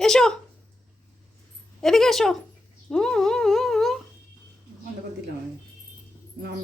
এসো। এদিকে এসো।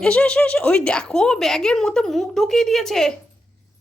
এসো এসো এসো। ওই দেখো ব্যাগের মতো মুখ ঢুকিয়ে দিয়েছে।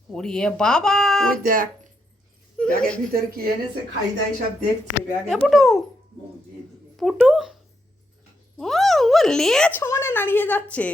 ওরিয়ে বাবা। ওই দেখ ব্যাগের ভিতরে কি এনেছে খাই দাই সব দেখছে ব্যাগে পুটু। পুটু। ও ও লেজ সমানে নাড়িয়ে যাচ্ছে।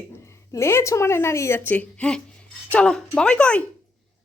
লেজ সমানে নাড়িয়ে যাচ্ছে। হ্যাঁ চলো বাবাই কই?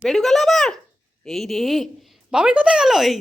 বেরু গেল আবার? এই রে বাবাই কোথায় গেল? এই।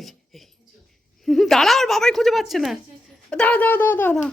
দাঁড়া আর বাবাই খুঁজে পাচ্ছে না। দাঁড়া দাঁড়া দাঁড়া দাঁড়া দাঁড়া।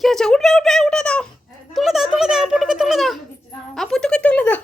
কি আছে? উঠবে উঠবে উঠে দাও। তুলে দাও তুলে দাও পুটুকে তুলে দাও। আপুতুকে তুলে দাও।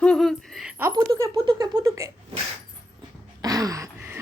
আপুতুকে পুতুকে পুতুকে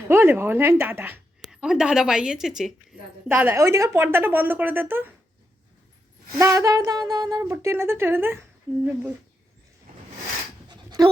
বলে বাবা বলে, দাদা। আমার দাদা ভাই এসেছে। দাদা ওই দিকে পর্দাটা বন্ধ করে দে তো। দাঁড়া দাঁড়া দাঁড়া দাঁড়া দাঁড়া টেনে দে টেনে দে।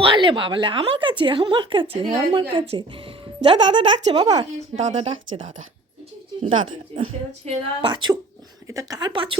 ওলে বাবালে আমার কাছে আমার কাছে আমার কাছে। যা দাদা ডাকছে বাবা। দাদা ডাকছে দাদা। দাদা, পাছু। এটা কার পাছু?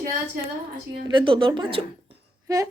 এটা তোদর পাছু। হ্যাঁ।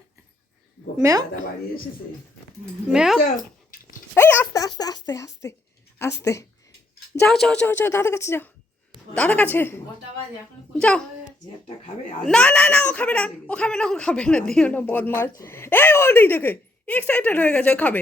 ম্যাও চল। এই আস্তে আস্তে আস্তে আস্তে আস্তে। যাও যাও যাও যাও, দাদার কাছে যাও। দাদার কাছে। যাও। না না না, ও খাবে না। ও খাবে না, ও খাবে না, দিও না বদমাস এই ও দিই দেখে। এক্সাইটেড হয়ে গেছে, ও খাবে।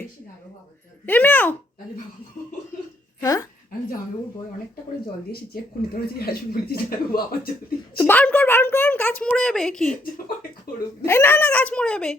এ মেয়াও হ্যাঁ? আমি বয় অনেকটা করে জল দিয়ে এসে চেক করে হাসি বলছি যাবে ও আবার জল দিয়ে বারণ কর বারণ কর গাছ মরে যাবে কি? এই না না গাছ মরে যাবে।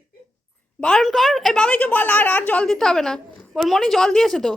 বারণ কর এই বাবাইকে বল আর আর জল দিতে হবে না। ওর মনে জল দিয়েছে তো।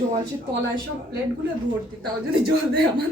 জল সে তলায় সব প্লেটগুলো ভর্তি তাও যদি জল দেয় আমার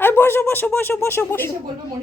এই বসো বসো বসো বসো বসো।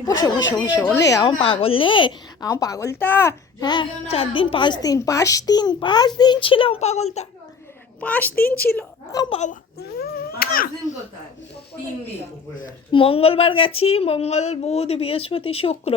বসো বসো বসো। লে আমার পাগল লে আমার পাগলটা হ্যাঁ চার দিন পাঁচ দিন পাঁচ দিন পাঁচ দিন ছিল আমার পাগলটা। পাঁচ দিন ছিল। ও বাবা। মঙ্গলবার গেছি, মঙ্গল, বুধ, বৃহস্পতি, শুক্র।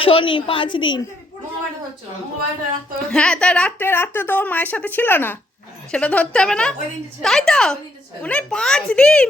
শনি, পাঁচ দিন। হ্যাঁ তা রাত্রে রাত্রে তো মায়ের সাথে ছিল না। সেটা ধরতে হবে না। তাই তো? মানে পাঁচ দিন।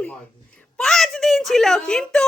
পাঁচ দিন ছিল, কিন্তু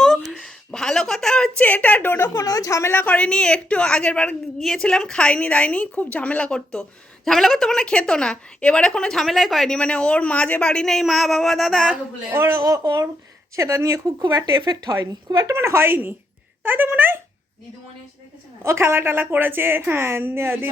ভালো কথা হচ্ছে এটা ডোডো কোনো ঝামেলা করেনি। একটু আগের বার গিয়েছিলাম, খাইনি দায়নি খুব ঝামেলা করতো। ঝামেলা করতো মানে খেত না। এবারে কোনো ঝামেলাই করেনি। মানে ওর মা যে বাড়ি নেই মা বাবা দাদা ওর ও- ওর সেটা নিয়ে খুব খুব একটা এফেক্ট হয়নি। খুব একটা মানে হয়নি। তাই তো মনে হয়? ও খেলা টেলা করেছে হ্যাঁ দিদি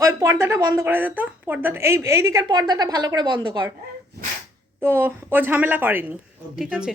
ওই পর্দাটা বন্ধ করে দে তো। পর্দাটা এই এই দিকের পর্দাটা ভালো করে বন্ধ কর। তো ও ঝামেলা করেনি। ঠিক আছে?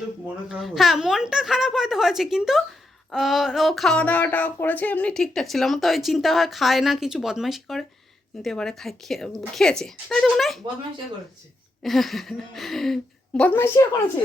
হ্যাঁ মনটা খারাপ হয়তো হয়েছে কিন্তু ও খাওয়া দাওয়াটা করেছে এমনি ঠিকঠাক ছিল। আমার তো ওই চিন্তা হয় খায় না কিছু বদমাইশি করে। কিন্তু এবারে খাই খেয়ে- খেয়েছে। তাই তো মনে হয়? বদমাইশিও করেছে।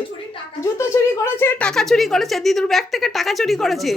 জুতো চুরি করেছে টাকা চুরি করেছে দিদুর ব্যাগ থেকে টাকা চুরি করেছে।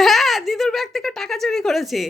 হ্যাঁ দিদুর ব্যাগ থেকে টাকা চুরি করেছে।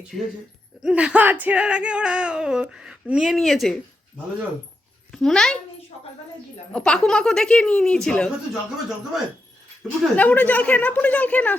না ছেড়ার আগে ওরা ও, নিয়ে নিয়েছে। ভালো জল। মনে হয়? ও পাকু মাকু দেখিয়ে নিয়ে নিয়েছিল। জল খাবে জল খাবে? না পুরো জল খেয়ে না পুরো জল খেয়ে না।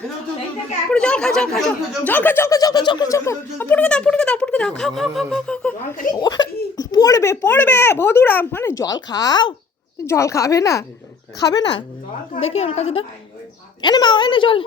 পুরো জল খা জল খা জল খা জল খা জল খা জল খা জল খা পুটকে দাও পুটকে দাও পুটকে দাও খাও খাও খাও খাও খাও পড়বে পড়বে ভদুরাম মানে জল খাও জল খাবে না খাবে না দেখি আমার কাছে দাও এনে মা এনে জল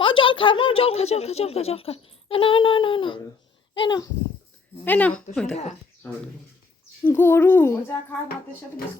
মা জল খা মা জল খা জল খা জল খা জল খা এ নাও এ নাও এ নাও এ নাও এ নাও এ নাও ওই দেখো গরু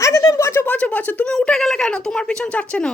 আচ্ছা তুমি বছো বছো বছো তুমি উঠে গেলে কেন তোমার পিছন চাচ্ছে না।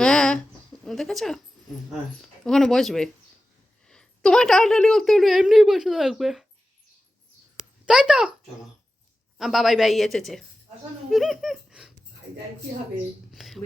হ্যাঁ দেখেছ? ওখানে বসবে। তোমার টানাটানি করতে হলো এমনি বসে থাকবে। তাই তো? আর বাবাই ভাই এসেছে।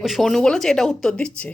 ও সোনু বলেছে এটা উত্তর দিচ্ছে।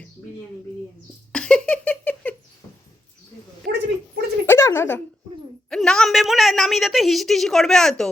ওই নামবে মনে হয় নামিয়ে দিতে হিসি টিসি করবে হয়তো।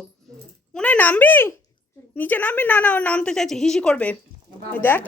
মনে হয় নামবি? নিচে নামবি? না না ও নামতে চাইছে হিসি করবে। দেখ।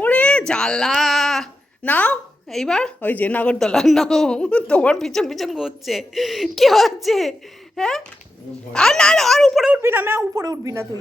ওরে জ্বালা। নাও, এইবার ওই যে নাগরদোলা, নাও, তোমার পিছন পিছন ঘুরছে। কি হচ্ছে? হ্যাঁ? আর না আর উপরে উঠবি না ম্যা উপরে উঠবি না তুই।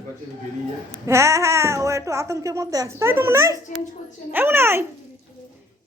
হ্যাঁ হ্যাঁ ও একটু আতঙ্কের মধ্যে আছে। তাই তো মনে হয়? এমন নাই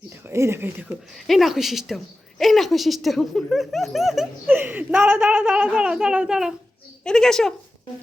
এই দেখো এই দেখো এই দেখো। নাকু সিস্টেম এই নাকু সিস্টেম দাঁড়া দাঁড়া দাঁড়া দাঁড়া দাঁড়াও দাঁড়াও। এদিকে এসো।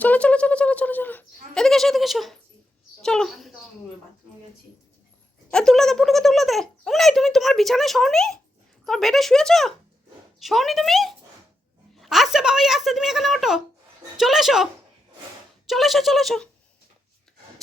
চলো চলো চলো চলো চলো চলো। এদিকে এসো এদিকে এসো চলো এ তুলে দে পুটুকে তুলে দে এমন নাই তুমি তোমার বিছানায় শোনি তোমার বেডে শুয়েছ শোনি তুমি আসছে বাবাই আসছে তুমি এখানে ওঠো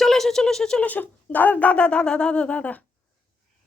চলে এসো চলে এসো চলে এসো। দাদা দাদা দাদা দাদা দাদা।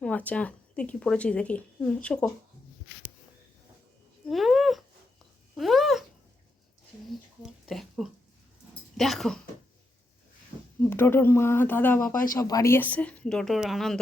ও আচ্ছা তুই কি পড়েছিস দেখি হুম শোকো। দেখো দেখো। ডোডোর মা, দাদা বাবাই সব বাড়ি এসছে ডোডোর আনন্দ।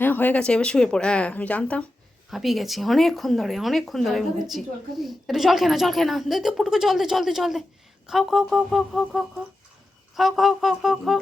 হ্যাঁ হয়ে গেছে, এবার শুয়ে পড়ে। হ্যাঁ আমি জানতাম, হাঁপিয়ে গেছি, অনেকক্ষণ ধরে অনেকক্ষণ ধরে জল খাবি একটু জল খেয়ে না, জল খেয়ে না। দে দে, পুটুকু জল দে জল দে জল দে। খাও খাও খাও খাও খাও খাও খাও। খাও খাও খাও খাও খাও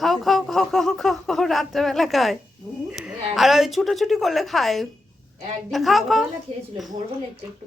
খাও খাও খাও খাও খাও খাও রাত্রেবেলা খায় আর ওই ছুটোছুটি করলে খায় খাও, খাও। একটু একটু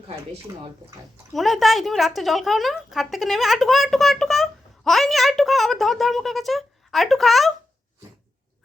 মনে হয় তাই তুমি রাত্রে জল খাও না খাট থেকে নেমে আটু খাও আটু খাও আটু খাও হয়নি আরেকটু খাও আবার ধর ধর মুখের কাছে আরেকটু খাও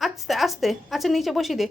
আস্তে আস্তে আচ্ছা নিচে বসিয়ে দে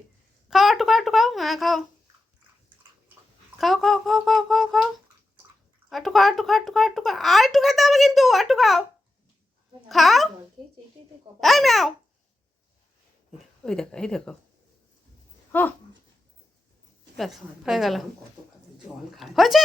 খাও আটু খাও আটু খাও হ্যাঁ খাও খাও খাও খাও খাও খাও খাও আটু খাও আটু খাও আটু খাও আটু খাও আর একটু খেতে হবে কিন্তু আটু খাও খাও। এই ম্যাও ওই দেখো এই দেখো। হ্যাঁ। ব্যাস হয়ে গেল। হয়েছে?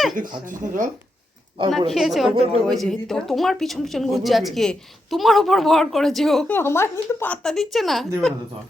খেয়েছে অল্প একটু। হয়েছে তো তোমার পিছন পিছন ঘুরছে আজকে। তোমার ওপর ভর করেছে ও। আমার কিন্তু পাত্তা দিচ্ছে না। দেবে না তো তোমার।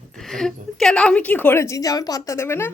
কেন আমি কি করেছি যে আমি পাত্তা দেবে না।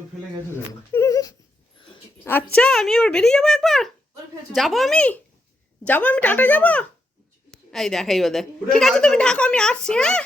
আচ্ছা আমি এবার বেরিয়ে যাব একবার? যাব আমি? যাব আমি? টাটা যাব। এই দেখাই ওদের। ঠিক আছে তুমি ঢাকো আমি আসছি হ্যাঁ?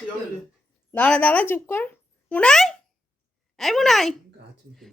দাঁড়া দাঁড়া চুপ কর। মুনাই? এই মুনাই।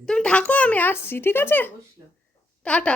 তুমি থাকো আমি আসছি ঠিক আছে? টাটা।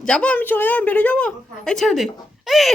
যাব আমি চলে যাব বেরিয়ে যাব? এই ছেড়ে দে। এই।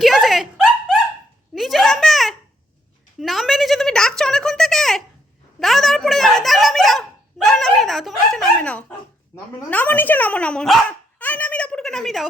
কি আছে নিচে নামবে? নামবে নিচে তুমি ডাকছো অনেকক্ষণ থেকে দাঁড়া দাঁড়া পড়ে যাবে দাঁড়া নামিয়ে দাও দাঁড়া নামিয়ে দাও তোমার কাছে নামে নাও নামবে না? নামো নিচে নামো নামো। আয় নামিয়ে দাও পুরোকে নামিয়ে দাও।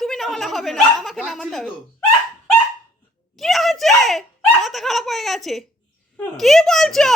তুমি নামালে হবে না আমাকে নামাতে হবে। কি হচ্ছে মাথা খারাপ হয়ে গেছে। কি বলছো?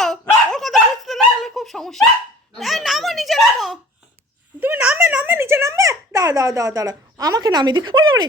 ওর কথা বুঝতে না পারলে খুব সমস্যা। এই নামো নিচে নামো। তুমি নামবে নামবে নিচে নামবে? দাঁড়া দাঁড়া দাঁড়া দাঁড়া। আমাকে নামিয়ে দি। ওরে ওরে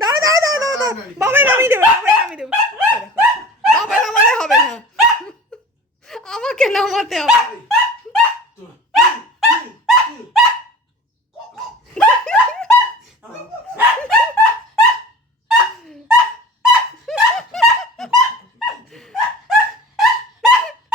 দাঁড়া দাঁড়া দাঁড়া দাঁড়া দাঁড়া। বাবাই নামিয়ে দেবে বাবাই নামিয়ে দেবে। বাবাই নামালে হবে না। আমাকে নামাতে হবে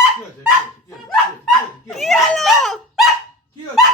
কি হয়েছে? কি হয়েছে? কি হয়েছে? কি হয়েছে? কি হলো কি হয়েছে?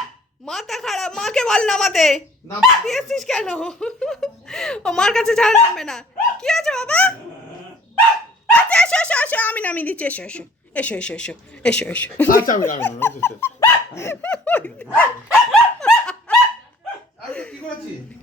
মাথা খারাপ মাকে এসছিস কেন? ও মার কাছে ছাড়া নামবে না। কি আছে বাবা? আচ্ছা এসো এসো এসো আমি নামিয়ে দিচ্ছি এসো এসো এসো এসো এসো এসো এসো। আচ্ছা?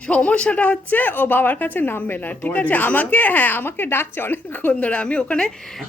সমস্যাটা হচ্ছে ও বাবার কাছে নামবে না ঠিক আছে? আমাকে হ্যাঁ আমাকে ডাকছে অনেকক্ষণ ধরে। আমি ওখানে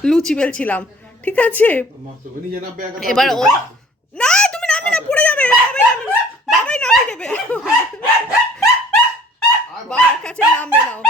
লুচি বেলছিলাম ঠিক আছে? এবার ও Bana kaçan ben al.